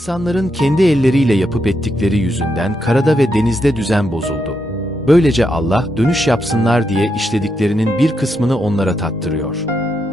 İnsanların kendi elleriyle yapıp ettikleri yüzünden karada ve denizde düzen bozuldu. Böylece Allah dönüş yapsınlar diye işlediklerinin bir kısmını onlara tattırıyor.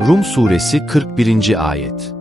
Rum Suresi 41. Ayet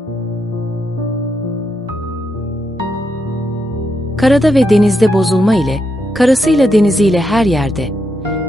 Karada ve denizde bozulma ile, karasıyla deniziyle her yerde,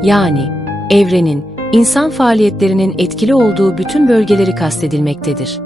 yani evrenin, insan faaliyetlerinin etkili olduğu bütün bölgeleri kastedilmektedir.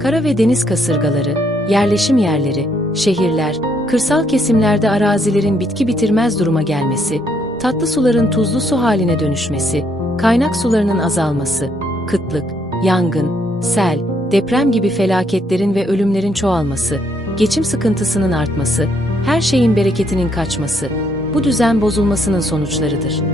Kara ve deniz kasırgaları, yerleşim yerleri, şehirler, kırsal kesimlerde arazilerin bitki bitirmez duruma gelmesi, tatlı suların tuzlu su haline dönüşmesi, kaynak sularının azalması, kıtlık, yangın, sel, deprem gibi felaketlerin ve ölümlerin çoğalması, geçim sıkıntısının artması, her şeyin bereketinin kaçması, bu düzen bozulmasının sonuçlarıdır.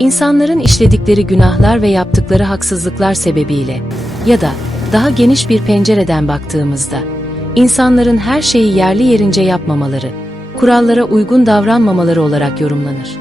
İnsanların işledikleri günahlar ve yaptıkları haksızlıklar sebebiyle ya da daha geniş bir pencereden baktığımızda, insanların her şeyi yerli yerince yapmamaları, kurallara uygun davranmamaları olarak yorumlanır.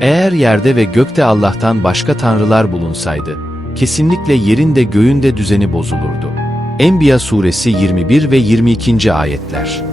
Eğer yerde ve gökte Allah'tan başka tanrılar bulunsaydı, kesinlikle yerin de göğün de düzeni bozulurdu. Enbiya suresi 21 ve 22. ayetler.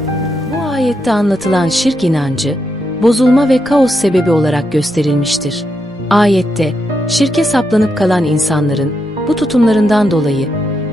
Bu ayette anlatılan şirk inancı, bozulma ve kaos sebebi olarak gösterilmiştir. Ayette, şirke saplanıp kalan insanların, bu tutumlarından dolayı,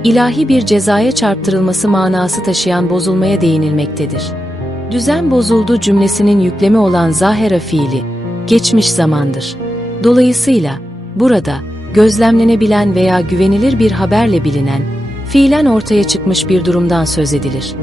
ilahi bir cezaya çarptırılması manası taşıyan bozulmaya değinilmektedir. Düzen bozuldu cümlesinin yüklemi olan zahera fiili, geçmiş zamandır. Dolayısıyla, burada, gözlemlenebilen veya güvenilir bir haberle bilinen, fiilen ortaya çıkmış bir durumdan söz edilir.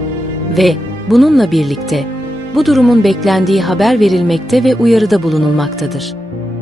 Ve bununla birlikte bu durumun beklendiği haber verilmekte ve uyarıda bulunulmaktadır.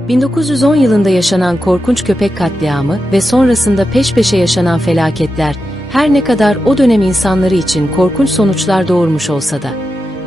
1910 yılında yaşanan korkunç köpek katliamı ve sonrasında peş peşe yaşanan felaketler her ne kadar o dönem insanları için korkunç sonuçlar doğurmuş olsa da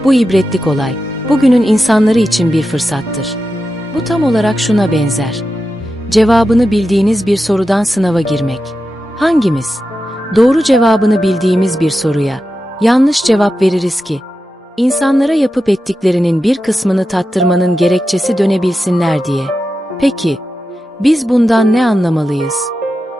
bu ibretlik olay bugünün insanları için bir fırsattır. Bu tam olarak şuna benzer. Cevabını bildiğiniz bir sorudan sınava girmek. Hangimiz? Doğru cevabını bildiğimiz bir soruya yanlış cevap veririz ki insanlara yapıp ettiklerinin bir kısmını tattırmanın gerekçesi dönebilsinler diye. Peki, biz bundan ne anlamalıyız?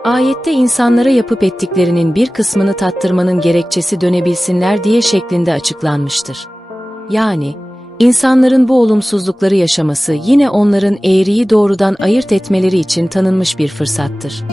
Ayette insanlara yapıp ettiklerinin bir kısmını tattırmanın gerekçesi dönebilsinler diye şeklinde açıklanmıştır. Yani, insanların bu olumsuzlukları yaşaması yine onların eğriyi doğrudan ayırt etmeleri için tanınmış bir fırsattır.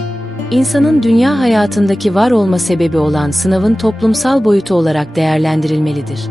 İnsanın dünya hayatındaki var olma sebebi olan sınavın toplumsal boyutu olarak değerlendirilmelidir.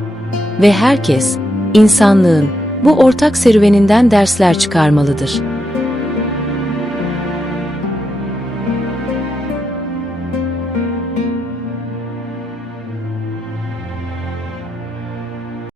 Ve herkes, insanlığın bu ortak serüveninden dersler çıkarmalıdır.